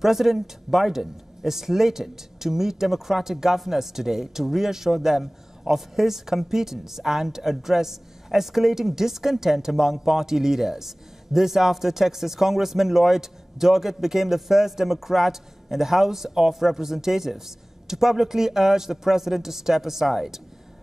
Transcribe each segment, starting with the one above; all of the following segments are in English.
President Biden is slated to meet Democratic governors today to reassure them of his competence and address escalating discontent among party leaders. This after Texas Congressman Lloyd Doggett became the first Democrat in the House of Representatives to publicly urge the president to step aside.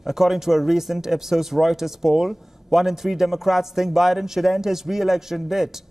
According to a recent Ipsos Reuters poll, one in three Democrats think Biden should end his re-election bid.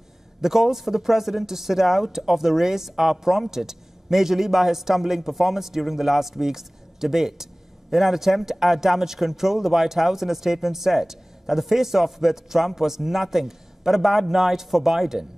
The calls for the president to sit out of the race are prompted majorly by his stumbling performance during the last week's debate. In an attempt at damage control, the White House in a statement said that the face-off with Trump was nothing but a bad night for Biden.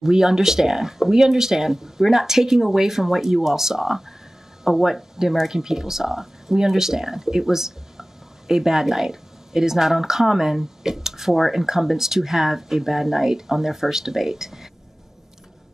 We understand. We understand. We're not taking away from what you all saw or what the American people saw. We understand. It was a bad night. It is not uncommon for incumbents to have a bad night on their first debate.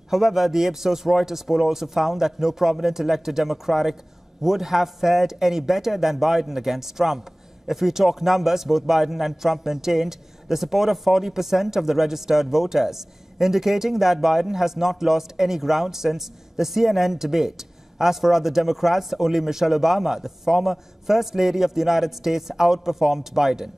However, the Ipsos Reuters poll also found that no prominent elected Democratic would have fared any better than Biden against Trump. If we talk numbers, both Biden and Trump maintained the support of 40% of the registered voters, indicating that Biden has not lost any ground since the CNN debate. As for other Democrats, only Michelle Obama, the former First Lady of the United States, outperformed Biden.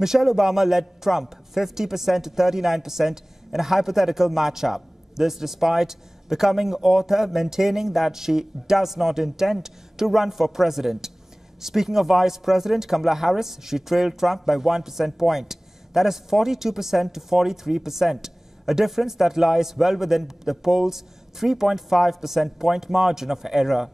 Michelle Obama led Trump 50% to 39% in a hypothetical matchup. This despite becoming author maintaining that she does not intend to run for president. Speaking of Vice President Kamala Harris, she trailed Trump by 1% point. That is 42% to 43%, a difference that lies well within the poll's 3.5 percent point margin of error.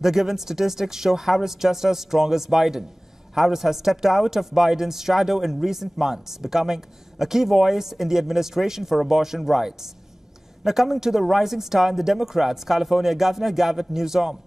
The given statistics show Harris just as strong as Biden. Harris has stepped out of Biden's shadow in recent months, becoming a key voice in the administration for abortion rights. Now coming to the rising star in the Democrats, California Governor Gavin Newsom.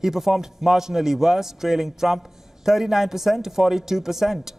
He performed marginally worse, trailing Trump 39% to 42%.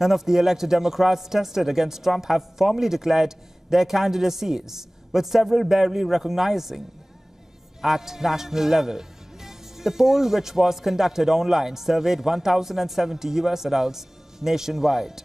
None of the elected Democrats tested against Trump have formally declared their candidacies with several barely recognizing at national level. The poll, which was conducted online, surveyed 1,070 U.S. adults nationwide.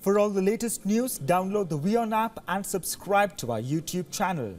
For all the latest news, download the WION app and subscribe to our YouTube channel.